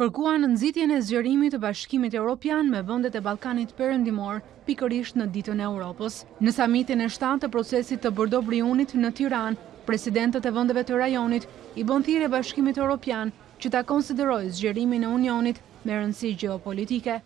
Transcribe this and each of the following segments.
kërkuan nxitjen e zgjerimit të Bashkimit Europian me vendet e Ballkanit Perëndimor pikërisht në Ditën e Europës. Në samitin e shtatë të procesit të Brdo-Briunit në Tiranë, presidentët e vendeve të rajonit i bënë thirrje Bashkimit Europian që ta konsiderojë zgjerimin e Unionit me rëndësi gjeopolitike.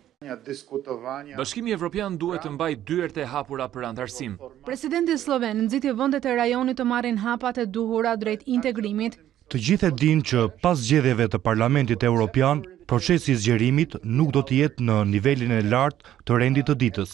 Bashkimi Evropian duhet të mbajë dyert e hapura për anëtarësim. Presidenti slloven nxiti vendet e rajonit të marrin hapat e duhura drejt integrimit, Të gjithë e dinë që pas zgjedhjeve të Parlamentit Europian, procesi i zgjerimit nuk do të jetë në nivelin e lartë të rendit të ditës,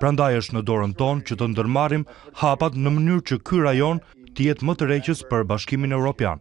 prandaj është në dorën tonë që të ndërmarrim hapat në mënyrë që ky rajon të jetë më tërheqës për Bashkimin Europian.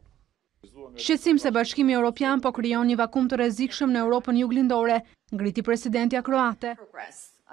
Shqetësim se Bashkimi Europian po krijon një vakum të rrezikshëm në Europën Juglindore, ngriti presidentja kroate.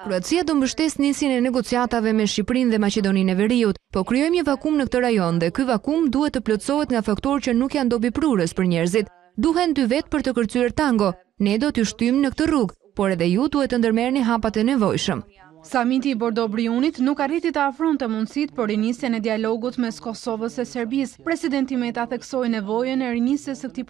Kroacia do mbështesë nisjen e negociatave me Shqipërinë dhe Maqedoninë e Veriut. Po krijojmë një vakum në këtë rajon dhe ky vakum duhet të plotësohet nga faktorë që nuk janë dobiprurës për njerëzit. Duhen dy vetë për të kërcyer tango. Ne do t'ju shtyjmë në këtë rrugë, por edhe ju duhet të ndërmerrni hapat e nevojshëm. Samiti i Brdo-Briunit nuk arriti të afronte mundësitë për rinisjen e dialogut mes Kosovës e Serbisë. Presidenti Meta theksoi nevojën e rinisjes së këtij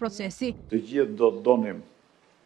procesi. Të gjithë do të donim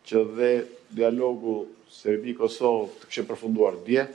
që dhe dialogu Serbi-Kosovë të kishte përfunduar dje,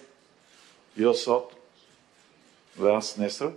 jo sot dhe as nesër,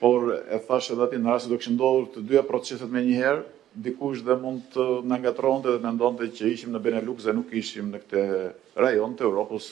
por e thashë edhe atje në rast se do kishin ndodhur të dyja proceset menjëherë, dikush dhe mund të na ngatërronte dhe mendonte që ishim në Benelux dhe nuk ishim në këtë rajon të Europës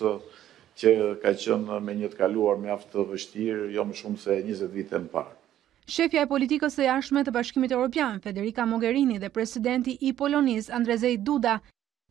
që ka qenë me një të kaluar mjaft të vështirë jo më shumë se njëzet vite më parë. Shefja e politikës së jashtme të Bashkimit Europian, Federica Mogherini dhe presidenti i Polonisë, Andrzej Duda,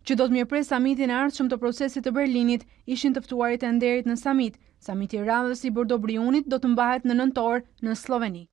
që do të mirëpresë samitin e ardhshëm të Procesit të Berlinit, ishin të ftuarit e nderit në samit. Samiti i radhës i Brdo-Briunit do të mbahet në nëntor në Slloveni.